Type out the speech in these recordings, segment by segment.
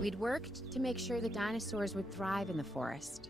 We'd worked to make sure the dinosaurs would thrive in the forest.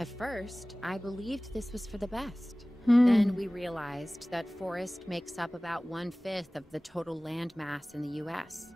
At first, I believed this was for the best. Hmm. Then we realized that forest makes up about one fifth of the total land mass in the US,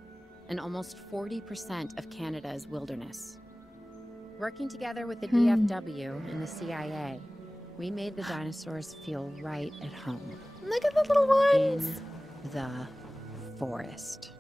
and almost 40% of Canada's wilderness. Working together with the Hmm. DFW and the CIA, we made the dinosaurs feel right at home Look at the little ones. in the forest.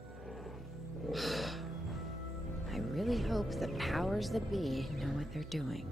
I really hope the powers that be know what they're doing.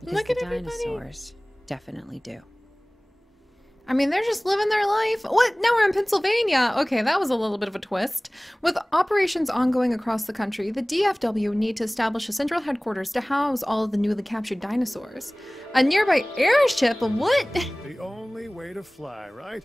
Because Look the at everybody. dinosaurs definitely do. I mean, they're just living their life. What? Now we're in Pennsylvania. Okay, that was a little bit of a twist. With operations ongoing across the country, the DFW need to establish a central headquarters to house all of the newly captured dinosaurs. A nearby airship? What? The only way to fly, right?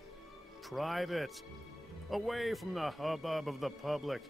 Private. Away from the hubbub of the public.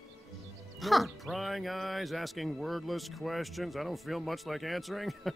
No Huh. prying eyes asking wordless questions I don't feel much like answering.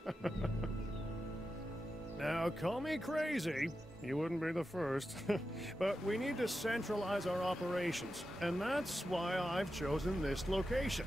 now, call me crazy. You wouldn't be the first. but we need to centralize our operations, and that's why I've chosen this location.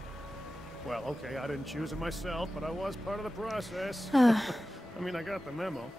Well, okay, I didn't choose it myself, but I was part of the process. Ah. I mean, I got the memo.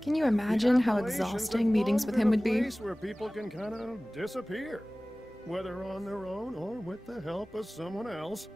Can you imagine how exhausting meetings with him would be? where people can kind of disappear, whether on their own or with the help of someone else.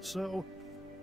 So,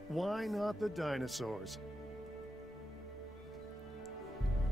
why not the dinosaurs?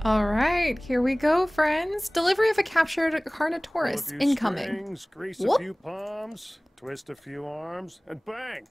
All right, here we go, friends. Delivery of a captured Carnotaurus incoming. Strings, grease Whoop. a few palms, twist a few arms, and bang!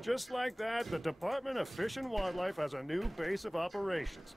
Just like that, the Department of Fish and Wildlife has a new base of operations.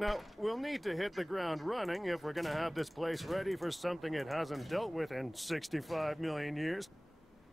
Now, we'll need to hit the ground running if we're gonna have this place ready for something it hasn't dealt with in 65 million years.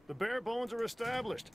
The bare bones are established.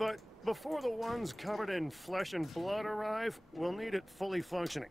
But before the ones covered in flesh and blood arrive, we'll need it fully functioning.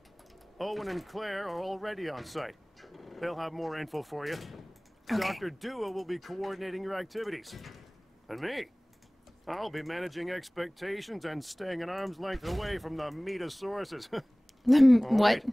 Owen and Claire are already on site. They'll have more info for you. Okay. Dr. Dua will be coordinating your activities. And me. I'll be managing expectations and staying an arm's length away from the metasaurus. what? right.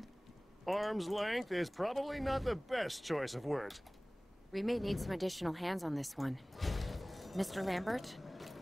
arm's length is probably not the best choice of words. We may need some additional hands on this one. Mr. Lambert?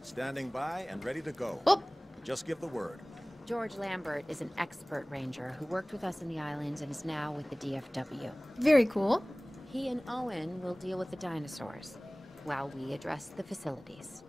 Standing by and ready to go. Oh, Just give the word. George Lambert is an expert ranger who worked with us in the islands and is now with the DFW. very cool. He and Owen will deal with the dinosaurs, while we address the facilities.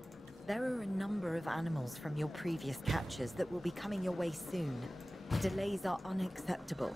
There are a number of animals from your previous catches that will be coming your way soon. Delays are unacceptable.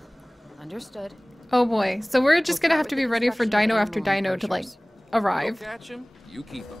Understood. Oh boy. So we're just gonna have to be ready for dino after dino to like arrive. Go catch 'em, you keep 'em.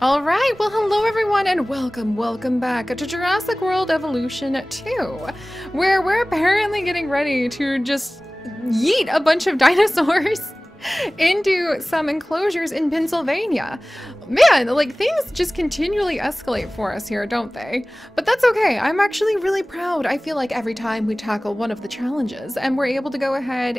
All right, well, hello everyone, and welcome, welcome back to Jurassic World Evolution 2, where we're apparently getting ready to just yeet a bunch of dinosaurs into some enclosures in Pennsylvania. Man, like things just continually escalate for us here, don't they? But that's okay. I'm actually really proud. I feel like every time we tackle one of the challenges and we're able to go ahead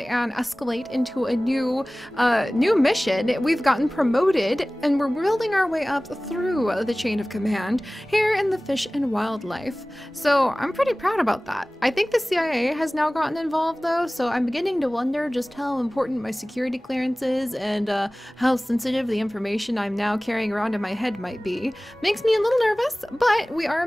and escalate into a new uh, new mission, we've gotten promoted and we're building our way up through the chain of command here in the fish and wildlife. So I'm pretty proud about that. I think the CIA has now gotten involved though, so I'm beginning to wonder just how important my security clearance is and uh, how sensitive the information I'm now carrying around in my head might be. Makes me a little nervous, but we are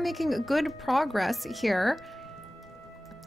making good progress here.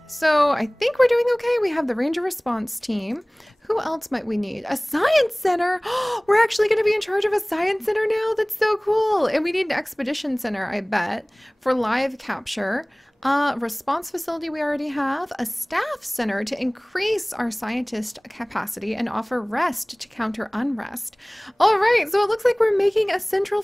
So I think we're doing okay. We have the Ranger Response Team. Who else might we need? A Science Center! we're actually going to be in charge of a Science Center now. That's so cool. And we need an Expedition Center, I bet, for live capture. Uh, response facility we already have. A staff center to increase our scientist capacity and offer rest to counter unrest. All right, so it looks like we're making a central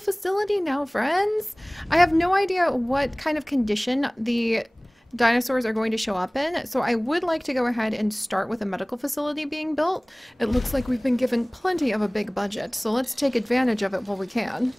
facility now, friends. I have no idea what kind of condition the dinosaurs are going to show up in. So I would like to go ahead and start with a medical facility being built. It looks like we've been given plenty of a big budget, so let's take advantage of it while we can.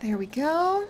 There we go.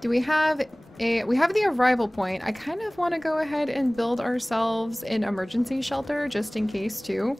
Do we have a, we have the arrival point. I kind of want to go ahead and build ourselves an emergency shelter just in case too.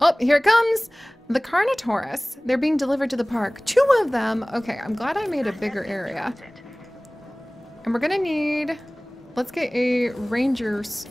Oh, here it comes! The Carnotaurus. They're being delivered to the park. Two of them! Okay, I'm glad I made a bigger area. And we're gonna need... Let's get a ranger's...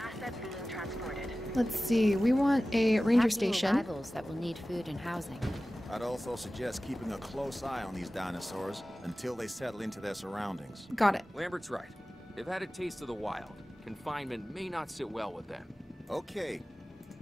Let's see, we want a ranger station. arrivals that will need food and housing. I'd also suggest keeping a close eye on these dinosaurs until they settle into their surroundings. Got it. Lambert's right. They've had a taste of the wild. Confinement may not sit well with them. Okay.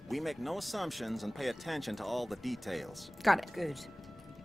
We make no assumptions and pay attention to all the details. Got it. Good.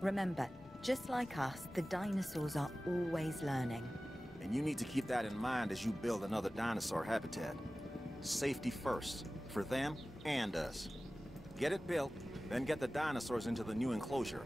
Remember, just like us, the dinosaurs are always learning. And you need to keep that in mind as you build another dinosaur habitat. Safety first, for them and us. Get it built, then get the dinosaurs into the new enclosure.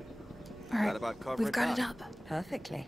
All right. That about We've it, got it Doc? up. Perfectly.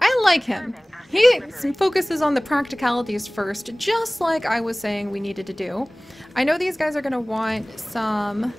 I like him. He focuses on the practicalities first, just like I was saying we needed to do. I know these guys are going to want some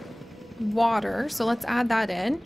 water, so let's add that in.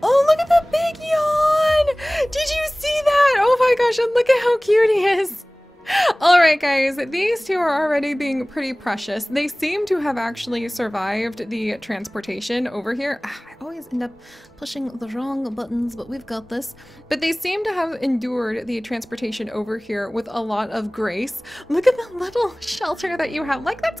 Oh, look at the big yawn! Did you see that? Oh my gosh, and look at how cute he is. Alright guys, these two are already being pretty precious. They seem to have actually survived the transportation over here. Ah, I always end up pushing the wrong buttons, but we've got this. But they seem to have endured the transportation over here with a lot of grace. Look at the little shelter that you have. Like that's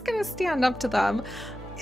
gonna stand up to them.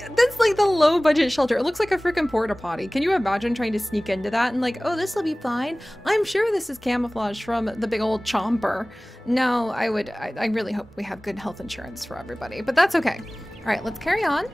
That's like the low budget shelter. It looks like a freaking porta potty. Can you imagine trying to sneak into that and like, oh, this will be fine. I'm sure this is camouflage from the big old chomper. No, I would, I, I really hope we have good health insurance for everybody, but that's okay. All right, let's carry on.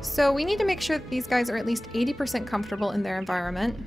So we need to make sure that these guys are at least 80% comfortable in their environment.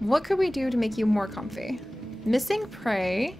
What could we do to make you more comfy? Missing prey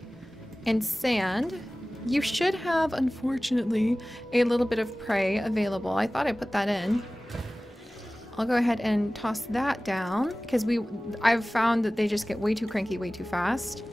and sand you should have, unfortunately, a little bit of prey available. I thought I put that in. I'll go ahead and toss that down because we I've found that they just get way too cranky way too fast.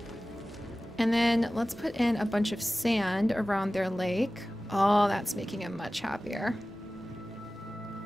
And then let's put in a bunch of sand around their lake. Oh, that's making him much happier.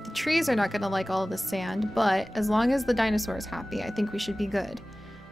The trees are not going to like all the sand, but as long as the dinosaur is happy, I think we should be good.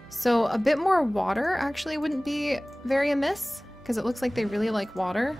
So a bit more water actually wouldn't be very amiss because it looks like they really like water.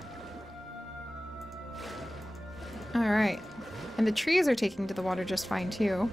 Alright. And the trees are taking to the water just fine too.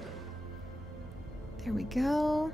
There we go.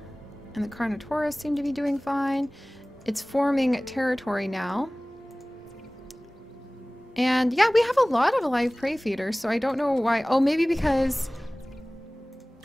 And the Carnotaurus seem to be doing fine. It's forming territory now. And yeah, we have a lot of live prey feeders, so I don't know why. Oh, maybe because...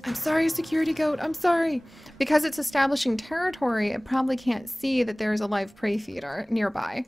I'm sorry, security goat. I'm sorry. Because it's establishing territory, it probably can't see that there's a live prey feeder nearby.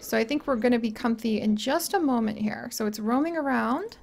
So I think we're going to be comfy in just a moment here. So it's roaming around.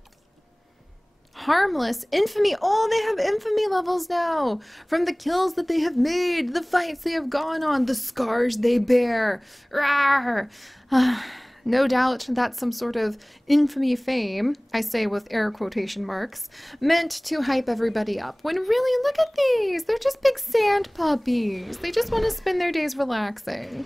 Harmless. Infamy. Oh, they have infamy levels now. From the kills that they have made, the fights they have gone on, the scars they bear. Rawr. Ah. No doubt that some sort of infamy fame, I say with air quotation marks, meant to hype everybody up. When really, look at these! They're just big sand puppies. They just want to spend their days relaxing.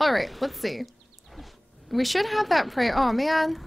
Alright, let's see. We should have that prey. Oh, man.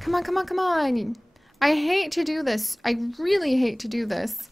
Come on, come on, come on. I hate to do this. I really hate to do this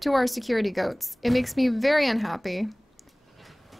to our security goats. It makes me very unhappy.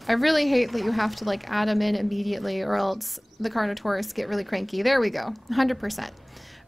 I really hate that you have to like add them in immediately or else the Carnotaurus get really cranky. There we go. 100%.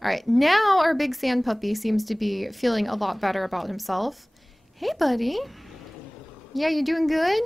All right, now our big sand puppy seems to be feeling a lot better about himself. Hey, buddy. Yeah, you doing good?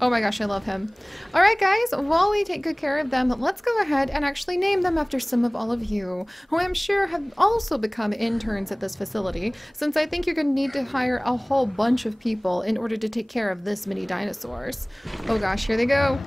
Oh my gosh, I love him. All right, guys, while we take good care of them, let's go ahead and actually name them after some of all of you, who I'm sure have also become interns at this facility, since I think you're going to need to hire a whole bunch of people in order to take care of this many dinosaurs. Oh gosh, here they go.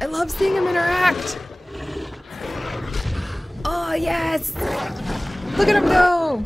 I love seeing them interact. Oh, yes. Look at them go.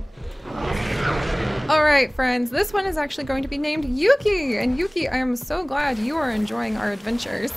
All right, friends, this one is actually going to be named Yuki. And Yuki, I am so glad you are enjoying our adventures.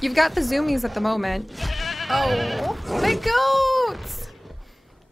You've got the zoomies at the moment. Oh, my goats!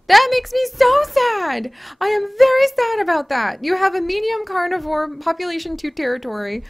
That makes me so sad. I am very sad about that. You have a medium carnivore population 2 territory.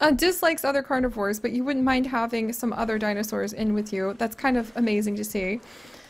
Uh, dislikes other carnivores, but you wouldn't mind having some other dinosaurs in with you. That's kind of amazing to see.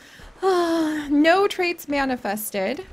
no traits manifested.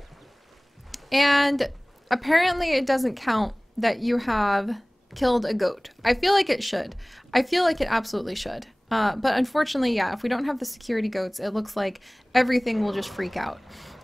And apparently it doesn't count that you have killed a goat. I feel like it should. I feel like it absolutely should. Uh, but unfortunately, yeah, if we don't have the security goats, it looks like everything will just freak out.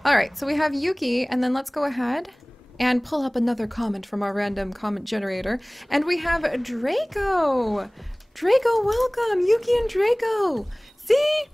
All right, so we have Yuki, and then let's go ahead and pull up another comment from our random comment generator. And we have Draco. Draco, welcome. Yuki and Draco. See?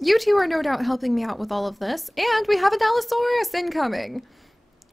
You two are no doubt helping me out with all of this. And we have an Allosaurus incoming.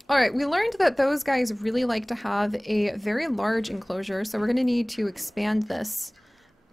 All right, we learned that those guys really like to have a very large enclosure, so we're going to need to expand this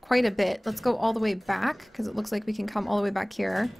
quite a bit. Let's go all the way back, because it looks like we can come all the way back here.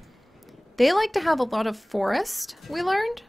They like to have a lot of forest, we learned.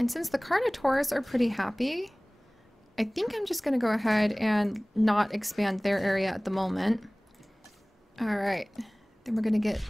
And since the Carnotaurus are pretty happy, I think I'm just going to go ahead and not expand their area at the moment. All right, then we're going to get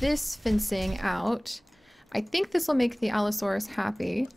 this fencing out. I think this will make the Allosaurus happy.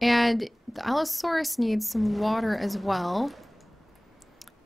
And the Allosaurus needs some water as well.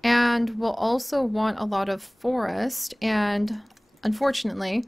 And we'll also want a lot of forest and, unfortunately,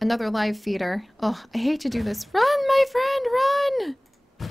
another live feeder. Oh, I hate to do this. Run, my friend, run!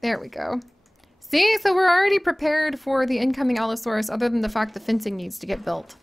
There we go. See, so we're already prepared for the incoming Allosaurus other than the fact the fencing needs to get built.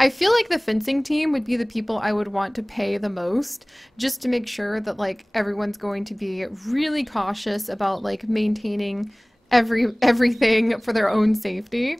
I feel like the fencing team would be the people I would want to pay the most just to make sure that like everyone's going to be really cautious about like maintaining every everything for their own safety.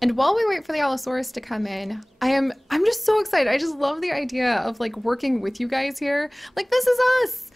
And while we wait for the Allosaurus to come in, I am I'm just so excited. I just love the idea of like working with you guys here. Like this is us.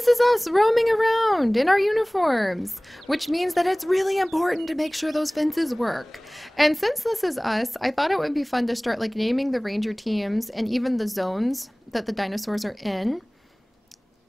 This is us roaming around in our uniforms, which means that it's really important to make sure those fences work. And since this is us, I thought it would be fun to start like naming the ranger teams and even the zones that the dinosaurs are in.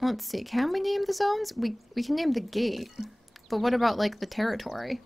Let's see, can we name the zones? We, we can name the gate, but what about like the territory?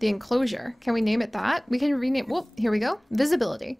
The enclosure, can we name it that? We can rename, whoop, here we go, visibility.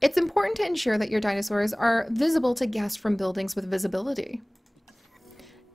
It's important to ensure that your dinosaurs are visible to guests from buildings with visibility.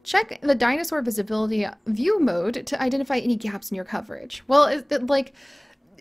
Check the dinosaur visibility view mode to identify any gaps in your coverage. Well, it, like,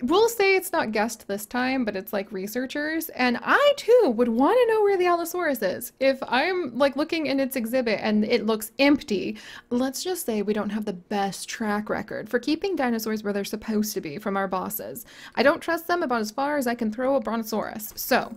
we'll say it's not guessed this time, but it's like researchers, and I too would want to know where the Allosaurus is. If I'm like looking in its exhibit and it looks empty, let's just say we don't have the best track record for keeping dinosaurs where they're supposed to be from our bosses. I don't trust them about as far as I can throw a brontosaurus. So,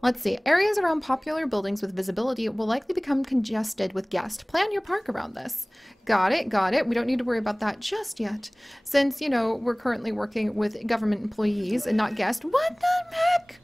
Let's see. Areas around popular buildings with visibility will likely become congested with guests. Plan your park around this. Got it, got it. We don't need to worry about that just yet. Since, you know, we're currently working with government employees and not guests. What the heck?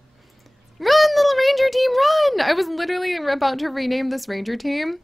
Run, little ranger team, run! I was literally about to rename this ranger team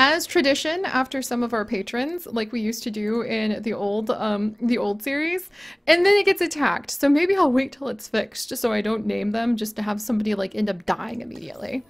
as tradition after some of our patrons like we used to do in the old um the old series and then it gets attacked. So maybe i'll wait till it's fixed so i don't name them just to have somebody like end up dying immediately.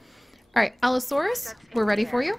All right allosaurus we're ready for you.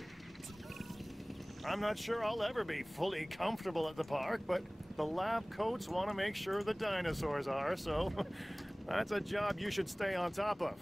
I'm not sure I'll ever be fully comfortable at the park, but the lab coats want to make sure the dinosaurs are, so that's a job you should stay on top of.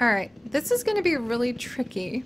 all right this is going to be really tricky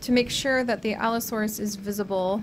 to make sure that the Allosaurus is visible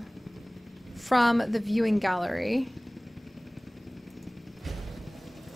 from the viewing gallery.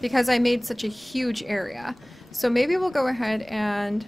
Because I made such a huge area. So maybe we'll go ahead and...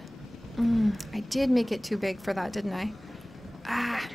Mm, I did make it too big for that, didn't I? Ah.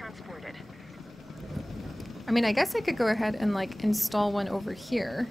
I mean, I guess I could go ahead and like install one over here.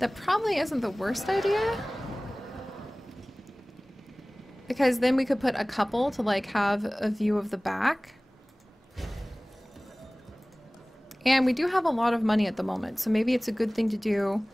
That probably isn't the worst idea. Because then we could put a couple to like have a view of the back. And we do have a lot of money at the moment, so maybe it's a good thing to do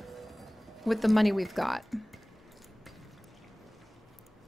with the money we've got.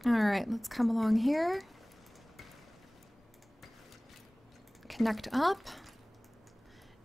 Alright, let's come along here. Connect up.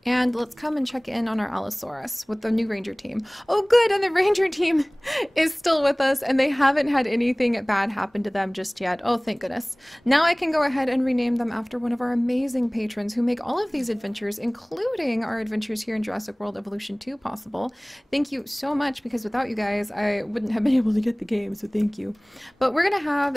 And let's come and check in on our Allosaurus with the new ranger team. Oh good, and the ranger team is still with us and they haven't had anything bad happen to them just yet. Oh, thank goodness. Now I can go ahead and rename them after one of our amazing patrons who make all of these adventures, including our adventures here in Jurassic World Evolution 2 possible. Thank you so much because without you guys, I wouldn't have been able to get the game, so thank you. But we're gonna have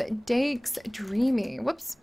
Daix Dreamy. Whoops.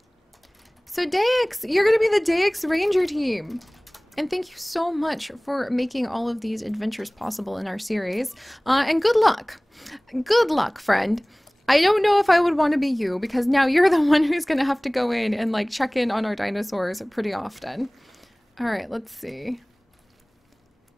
So Daix, you're gonna be the Daix Ranger team. And thank you so much for making all of these adventures possible in our series. Uh, and good luck. Good luck, friend. I don't know if I would want to be you because now you're the one who's going to have to go in and like check in on our dinosaurs pretty often. All right, let's see.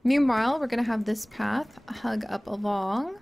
Meanwhile, we're going to have this path hug up along.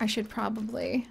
I should probably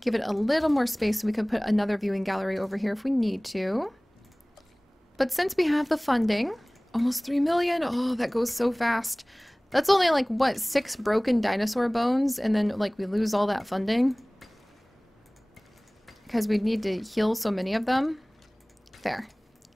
give it a little more space so we can put another viewing gallery over here if we need to. But since we have the funding, almost 3 million, oh, that goes so fast. That's only like, what, six broken dinosaur bones, and then like we lose all that funding? Because we need to heal so many of them. There.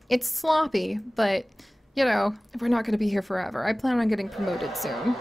It's sloppy, but, you know, we're not going to be here forever. I plan on getting promoted soon.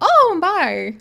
Oh, bye!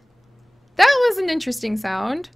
That was an interesting sound.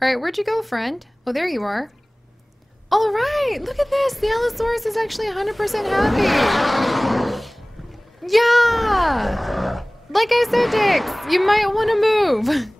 Alright, where'd you go, friend? Oh, there you are. Alright, look at this! The Allosaurus is actually 100% happy! Yeah! Like I said, Dix, you might want to move.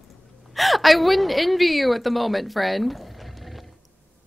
I wouldn't envy you at the moment, friend.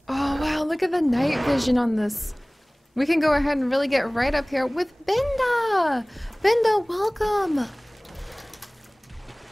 Oh, wow, look at the night vision on this. We can go ahead and really get right up here with Binda! Binda, welcome!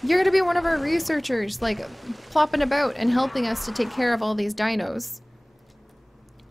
You're gonna be one of our researchers, like, plopping about and helping us to take care of all these dinos.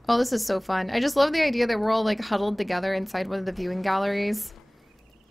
Oh, this is so fun. I just love the idea that we're all, like, huddled together inside one of the viewing galleries.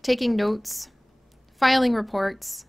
Taking notes. Filing reports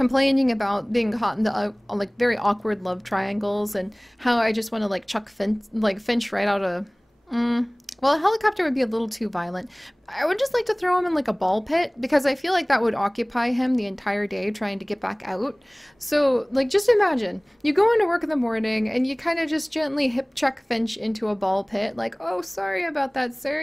complaining about being caught in the uh, like very awkward love triangles and how I just want to like chuck Finch, like Finch right out of. Mm, well, a helicopter would be a little too violent. I would just like to throw him in like a ball pit because I feel like that would occupy him the entire day trying to get back out. So, like, just imagine you go into work in the morning and you kind of just gently hip check Finch into a ball pit, like, oh, sorry about that, sir.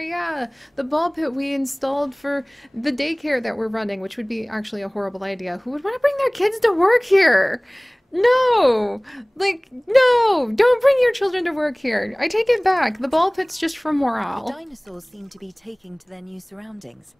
Yeah, the ball pit we installed for the daycare that we're running, which would be actually a horrible idea. Who would want to bring their kids to work here? No! Like, no! Don't bring your children to work here. I take it back. The ball pit's just for morale. The dinosaurs seem to be taking to their new surroundings.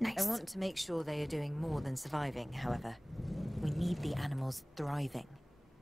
Nice. I want to make sure they are doing more than surviving, however. We need the animals thriving.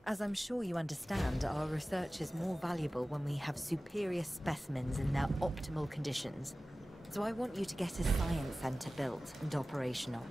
As I'm sure you understand, our research is more valuable when we have superior specimens in their optimal conditions. So I want you to get a science center built and operational.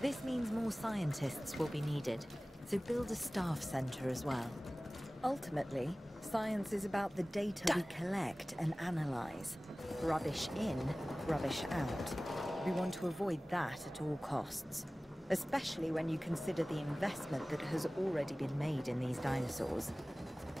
This means more scientists will be needed, so build a staff center as well. Ultimately, science is about the data we collect and analyze. Rubbish in, rubbish out. We want to avoid that at all costs. Especially when you consider the investment that has already been made in these dinosaurs.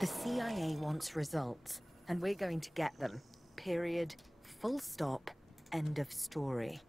The CIA wants results, and we're going to get them. Period. Full stop. End of story.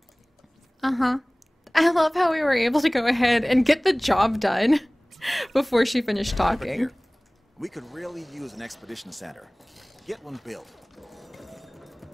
Uh-huh. I love how we were able to go ahead and get the job done. before she finished talking. We could really use an expedition center. Get one built.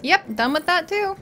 Yep, done with that too.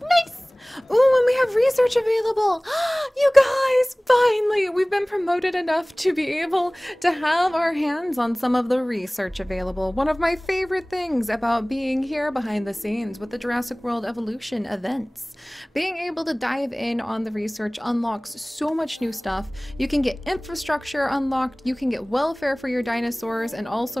Nice! Ooh, and we have research available. you guys, finally, we've been promoted enough to be able to have our hands on some of the research available. One of my favorite things about being here behind the scenes with the Jurassic World Evolution events. Being able to dive in on the research unlocks so much new stuff. You can get infrastructure unlocked, you can get welfare for your dinosaurs, and also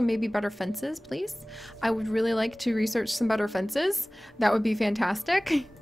maybe better fences, please. I would really like to research some better fences. That would be fantastic.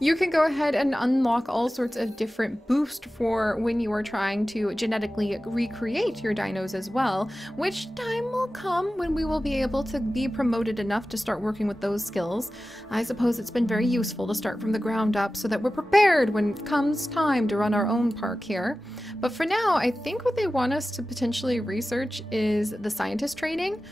you can go ahead and unlock all sorts of different boost for when you are trying to genetically recreate your dinos as well, which time will come when we will be able to be promoted enough to start working with those skills. I suppose it's been very useful to start from the ground up so that we're prepared when it comes time to run our own park here. But for now, I think what they want us to potentially research is the scientist training,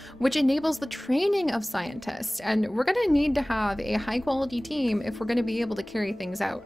which enables the training of scientists. And we're going to need to have a high quality team if we're going to be able able to carry things out.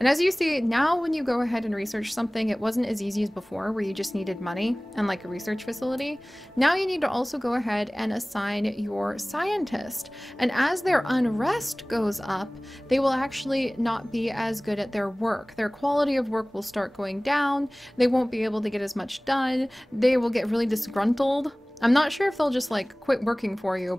And as you see, now when you go ahead and research something, it wasn't as easy as before where you just needed money and like a research facility. Now you need to also go ahead and assign your scientist. And as their unrest goes up, they will actually not be as good at their work. Their quality of work will start going down. They won't be able to get as much done. They will get really disgruntled. I'm not sure if they'll just like quit working for you,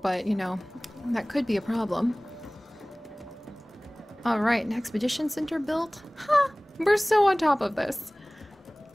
but you know, that could be a problem. Alright, an expedition center built? Huh, we're so on top of this.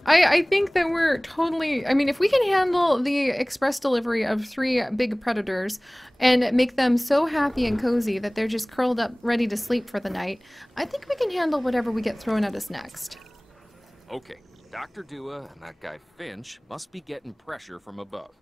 I, I think that we're totally, I mean, if we can handle the express delivery of three big predators and make them so happy and cozy that they're just curled up ready to sleep for the night, I think we can handle whatever we get thrown at us next. Okay, Dr. Dua and that guy Finch must be getting pressure from above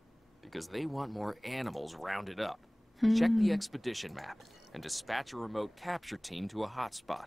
because they want more animals rounded up. Hmm. Check the expedition map and dispatch a remote capture team to a hotspot.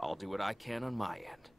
I'll do what I can on my end.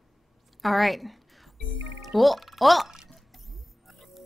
All right. Oh, oh!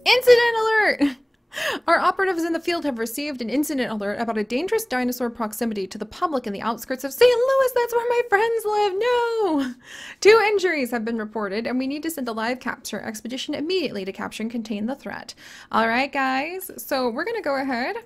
Incident alert! Our operatives in the field have received an incident alert about a dangerous dinosaur proximity to the public in the outskirts of St. Louis. That's where my friends live. No! Two injuries have been reported, and we need to send a live capture expedition immediately to capture and contain the threat. All right, guys. So we're going to go ahead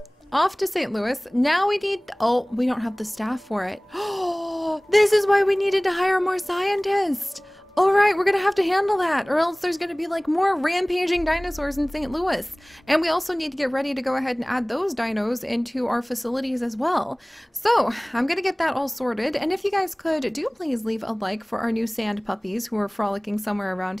off to St. Louis. Now we need, oh, we don't have the staff for it. Oh, this is why we needed to hire more scientists. All right, we're to have to handle that, or else there's to be like more rampaging dinosaurs in St. Louis. And we also need to get ready to go ahead and add those dinos into our facilities as well. So I'm to get that all sorted. And if you guys could, do please leave a like for our new sand puppies who are frolicking somewhere around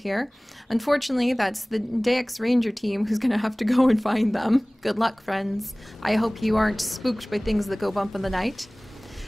here. Unfortunately, that's the Dex Ranger team who's to have to go and find them. Good luck, friends. I hope you aren't spooked by things that go bump in the night.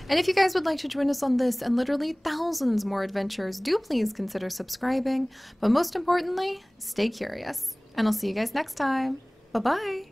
And if you guys would like to join us on this and literally thousands more adventures, do please consider subscribing. But most importantly, stay curious. And I'll see you guys next time. Bye bye.